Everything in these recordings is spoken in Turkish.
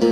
Pınar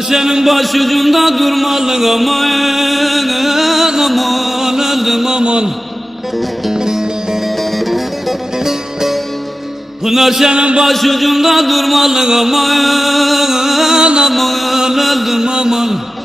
senin başucunda durmalı aman aman öldüm aman. Pınar senin başucunda durmalı aman aman öldüm aman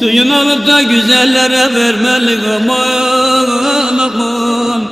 Suyun alıp da güzellere vermeli aman aman.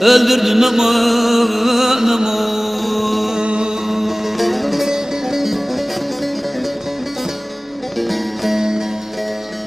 Öldürdün aman aman.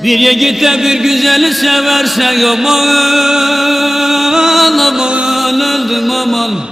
Bir yiğite bir güzeli seversen aman aman. Öldüm aman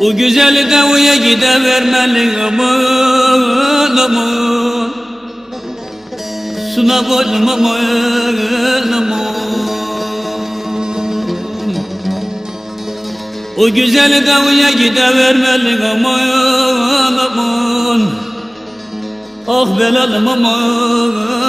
O güzeli de uya gide vermeli aman aman Suna boynum aman O güzeli de uya gide vermeli aman aman Ah belalım aman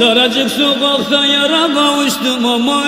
Daracık sokakta yara kavuştum aman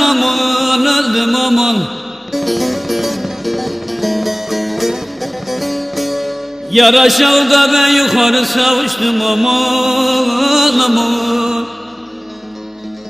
aman öldüm aman Yar aşağıda ben yukarı savuştum aman aman.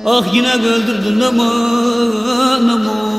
Ah yine öldürdün aman aman.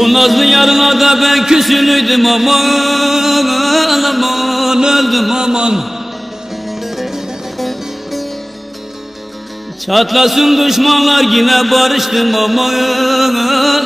O nazlı yarına da ben küsülüydüm aman aman. Öldüm aman Çatlasın düşmanlar yine barıştım aman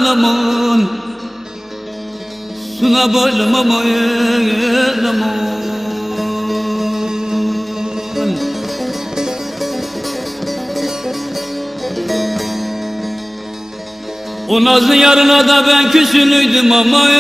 aman Suna boylum aman aman O nazlı yarına da ben küsülüydüm aman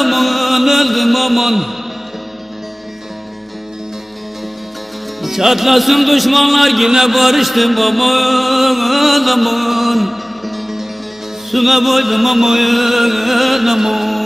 aman öldüm aman Çatlasın düşmanlar yine barıştım aman aman Suna boydum aman aman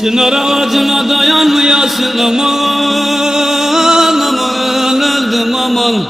Çınar ağacına dayanmayasın aman aman öldüm aman.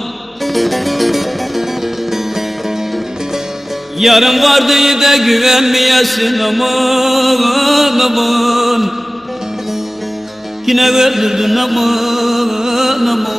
Yarın var diye de güvenmeyesin aman aman. Yine öldürdün aman aman.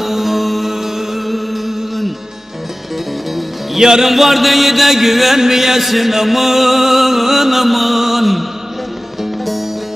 Yarın var diye de güvenmeyesin aman aman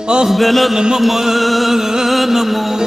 Ah belalım aman aman.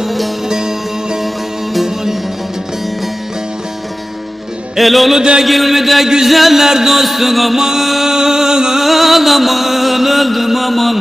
El olu değil mi de güzeller dostum aman aman öldüm aman.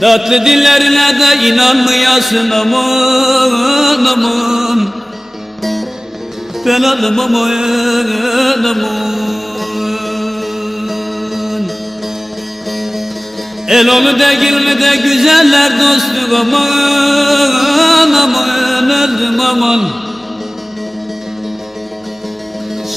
Tatlı dillerine de inanmayasın aman aman. Belalım aman aman El onu değil mi de güzeller dostluk aman aman öldüm aman.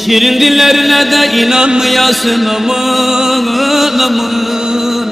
Şirin dillerine de inanmayasın aman aman.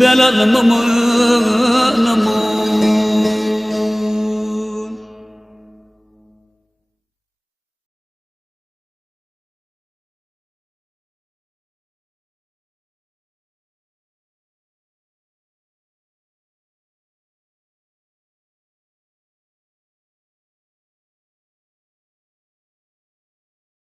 Belalım aman aman